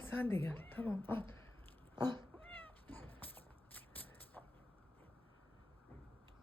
sen de gel. Tamam al. Al.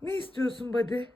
Ne istiyorsun Badi?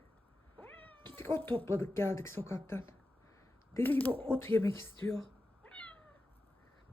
Gittik ot topladık geldik sokaktan. Deli gibi ot yemek istiyor.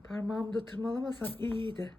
Parmağımı da tırmalamasam iyiydi.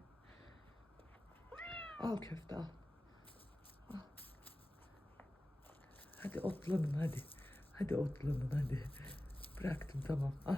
Al köfte. Al. Hadi otlanın hadi. Hadi otlanın hadi. Bıraktım tamam al.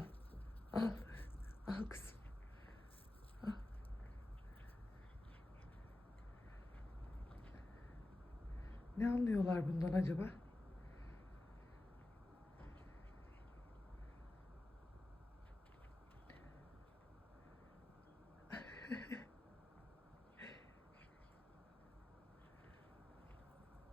Al. Al kızım. Ne anlıyorlar bundan acaba?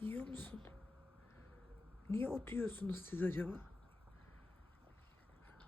Yiyor musun? Niye ot yiyorsunuz siz acaba?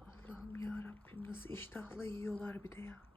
Allah'ım ya Rabbim nasıl iştahla yiyorlar bir de ya.